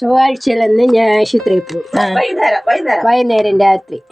ചൊവ്വാഴ്ചയിലന്ന് ഞാൻ ആശുപത്രിയിൽ പോകും വൈകുന്നേരം വൈകുന്നേരം. വൈകുന്നേരം രാത്രി.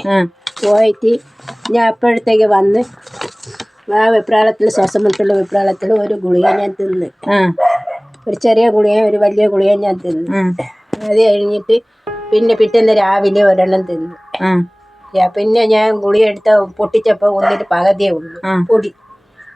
പോയിട്ട് ഞാൻ അപ്പോഴത്തേക്ക് വന്ന് ആ വെപ്രാളത്തിൽ ശ്വാസമുട്ടുള്ള വെപ്രാളത്തിൽ ഒരു ഗുളിക ഞാൻ തിന്ന്. ആ. ഒരു ചെറിയ ഗുളിക ഒരു വലിയ ഗുളിക ഞാൻ തിന്ന്. അത് കഴിഞ്ഞിട്ട് പിന്നെ പിറ്റേന്ന് രാവിലെ ഒരെണ്ണം തിന്നു. ആ. പിന്നെ ഞാൻ ഗുളിക എടുത്ത പൊട്ടിച്ചപ്പോൾ ഒന്നിട്ട് പകുതിയേ ഉള്ളൂ. പൊടി.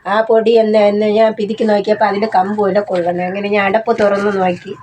ആ പൊടി എന്ന് എന്ന് ഞാൻ പിതിക്ക് നോക്കിയപ്പോൾ അതിൽ കമ്പുമില്ല കൊള്ളണം അങ്ങനെ ഞാൻ അടപ്പ് തുറന്ന് നോക്കി.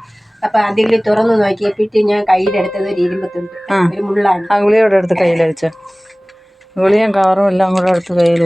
അപ്പം അതിൽ തുറന്നു നോക്കിയപ്പോഴത്തെ ഞാൻ കയ്യിലെടുത്തത് ഒരു ഇരുമ്പത്തുണ്ട് ഒരു മുള്ളാണ്. ആ ഗുളിയോടെ എടുത്ത് കയ്യിലടിച്ച. ഗുളിയും കവറും എല്ലാം കൂടെ എടുത്ത് കയ്യിൽ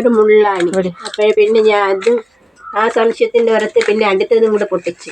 ഒരു മുള്ളാണ്. അപ്പോഴേ പിന്നെ ഞാൻ അത് ആ സംശയത്തിന്റെ പുറത്ത് പിന്നെ അടുത്തതും കൂടെ പൊട്ടിച്ചു.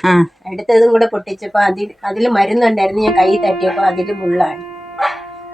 അടുത്തതും കൂടെ പൊട്ടിച്ചപ്പോൾ അതിൽ അതിൽ മരുന്നുണ്ടായിരുന്നു ഞാൻ കൈ തട്ടിയപ്പോൾ അതിൽ മുള്ളാണ്.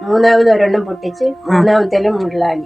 മൂന്നാമത് ഒരെണ്ണം പൊട്ടിച്ച് മൂന്നാമത്തേലും മുള്ളാണ്.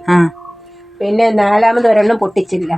പിന്നെ നാലാമത് ഒരെണ്ണം പൊട്ടിച്ചില്ല.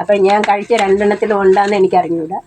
അപ്പൊ ഞാൻ കഴിച്ച രണ്ടെണ്ണത്തിലും ഉണ്ടാന്ന് എനിക്ക് അറിഞ്ഞൂടാ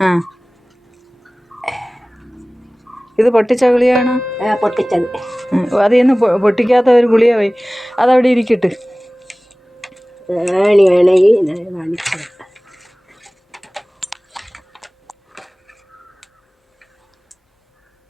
ഇത് പൊട്ടിച്ച ഗുളിയാണോ പൊട്ടിച്ചത്. അത് ഇന്ന് പൊട്ടിക്കാത്ത ഒരു ഗുളിയ പോയി. അതവിടെ ഇരിക്കട്ട്.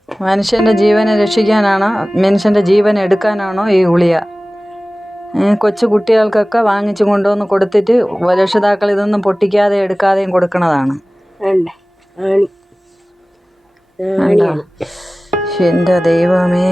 മനുഷ്യന്റെ ജീവനെ രക്ഷിക്കാനാണോ മനുഷ്യന്റെ ജീവൻ എടുക്കാനാണോ ഈ ഗുളിയ കൊച്ചു കുട്ടികൾക്കൊക്കെ വാങ്ങിച്ചു കൊണ്ടുവന്ന് കൊടുത്തിട്ട് രക്ഷിതാക്കൾ ഇതൊന്നും പൊട്ടിക്കാതെ എടുക്കാതെയും കൊടുക്കുന്നതാണ് ആണി ആണിയാണ് എന്റെ ദൈവമേ.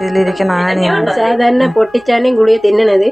ഇതിലിരിക്കുന്ന ആണിയാണ് സാധാരണ പൊട്ടിച്ചാണ് ഗുളിക തിന്നണത്.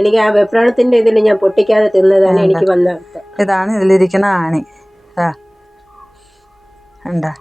എനിക്ക് ആ വെപ്രാണത്തിന്റെ ഇതിൽ ഞാൻ പൊട്ടിക്കാതെ തിന്നതാണ് എനിക്ക് വന്ന ഇതാണ് ഇതിലിരിക്കുന്ന ആണി. ഉണ്ടാ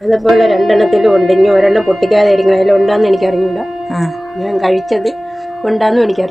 അതുപോലെ രണ്ടെണ്ണത്തിലും ഉണ്ട്. ഇനി ഒരെണ്ണം പൊട്ടിക്കാതെ ഇരിക്കണം അതിൽ ഉണ്ടാന്ന് എനിക്ക് അറിഞ്ഞൂടാ ഞാൻ കഴിച്ചത് ഉണ്ടാന്നും എനിക്ക്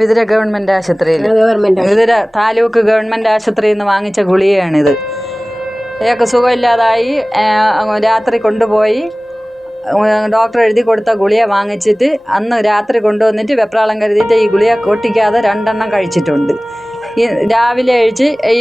വിതുര ഗവൺമെന്റ് ആശുപത്രിയിൽ ഗവൺമെന്റ് വിതുര താലൂക്ക് ഗവൺമെന്റ് ആശുപത്രിയിൽ നിന്ന് വാങ്ങിച്ച ഗുളികയാണിത് ഇയാൾക്ക് സുഖമില്ലാതായി രാത്രി കൊണ്ടുപോയി ഡോക്ടർ എഴുതി കൊടുത്ത ഗുളിയ വാങ്ങിച്ചിട്ട് അന്ന് രാത്രി കൊണ്ടുവന്നിട്ട് വെപ്രാളം കരുതിയിട്ട് ഈ ഗുളിയ കൊട്ടിക്കാതെ രണ്ടെണ്ണം കഴിച്ചിട്ടുണ്ട്. ഈ രാവിലെ കഴിച്ച് ഈ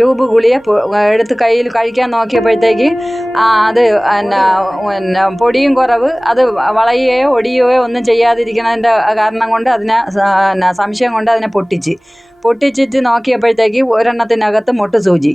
രൂപ ഗുളിയെ എടുത്ത് കയ്യിൽ കഴിക്കാൻ നോക്കിയപ്പോഴത്തേക്ക് അത് എന്നാ പിന്നെ പൊടിയും കുറവ് അത് വളയുകയോ ഒടിയുകയോ ഒന്നും ചെയ്യാതിരിക്കുന്നതിന്റെ കാരണം കൊണ്ട് അതിനെ എന്നാ സംശയം കൊണ്ട് അതിനെ പൊട്ടിച്ച്. പൊട്ടിച്ചിട്ട് നോക്കിയപ്പോഴത്തേക്ക് ഒരെണ്ണത്തിനകത്ത് മുട്ട് സൂചി.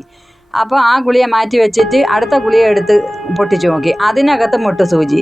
അപ്പോൾ ആ ഗുളിയെ മാറ്റി വെച്ചിട്ട് അടുത്ത ഗുളിയെ എടുത്ത് പൊട്ടിച്ചു നോക്കി. അതിനകത്ത് മുട്ട് സൂചി.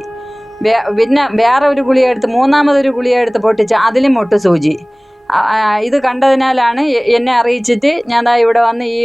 പിന്നെ വേറെ ഒരു ഗുളിയെടുത്ത് മൂന്നാമതൊരു ഗുളിയെടുത്ത് പൊട്ടിച്ച് അതിലും മുട്ട് സൂചി. ഇത് കണ്ടതിനാലാണ് എന്നെ അറിയിച്ചിട്ട് ഞാൻ ദാ ഇവിടെ വന്ന് ഈ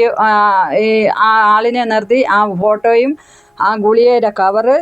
ആ, ആളിനെ നിർത്തി ആ ഫോട്ടോയും ആ ഗുളികയുടെ കവറ്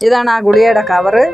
ഇതാണ് ആ ഗുളികയുടെ കവറ്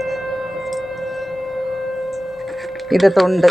ഇത് തൊണ്ട്.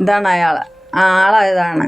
ഇതാണ് അയാൾ ആ ആളാ ഇതാണ്.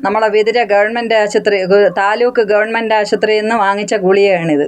നമ്മളെ വിതിര ഗവൺമെന്റ് ആശുപത്രി താലൂക്ക് ഗവൺമെന്റ് ആശുപത്രിയിൽ നിന്ന് വാങ്ങിച്ച ഗുളികയാണിത്.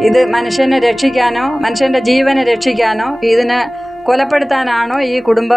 ഇത് മനുഷ്യനെ രക്ഷിക്കാനോ മനുഷ്യന്റെ ജീവനെ രക്ഷിക്കാനോ ഇതിനെ കൊലപ്പെടുത്താനാണോ ഈ കുടുംബ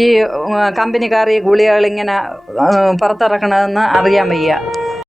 ഈ കമ്പനിക്കാർ ഈ ഗുളികകൾ ഇങ്ങനെ പുറത്തിറക്കണതെന്ന് അറിയാൻ വയ്യ.